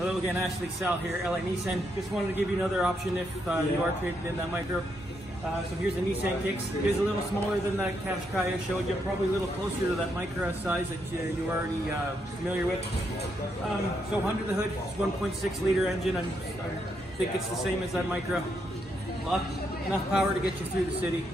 Hello again, Ashley Sal here, LA Nissan. Just wanted to give you another option if uh, you are traded in that Micra. Uh, so here's the Nissan Kicks. It is a little smaller than that Qashqai I showed you, probably a little closer to that Micra size that you, you're already uh, familiar with. Um, so under the hood, it's 1.6 liter engine. I'm, I think it's the same as that Micra. Lot, enough power to get you through the city.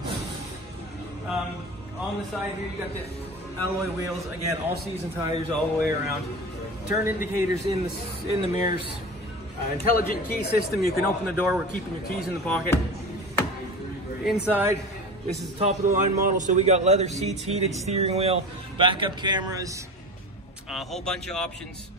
Um, on the side here, you got the alloy wheels. Again, all season tires all the way around. Turn indicators in the in the mirrors. Uh, intelligent key system. You can open the door. We're keeping your keys in the pocket. Inside, this is the top of the line model. So we got leather seats, heated steering wheel, backup cameras, a whole bunch of options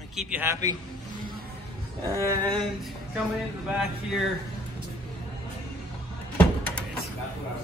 and keep you happy. And coming in the back here,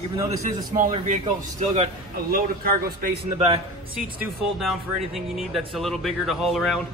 even though this is a smaller vehicle, still got a load of cargo space in the back. Seats do fold down for anything you need that's a little bigger to haul around.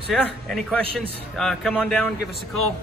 So yeah, any questions, uh, come on down, give us a call.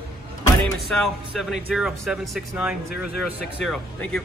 My name is Sal, 780-769-0060. Thank you.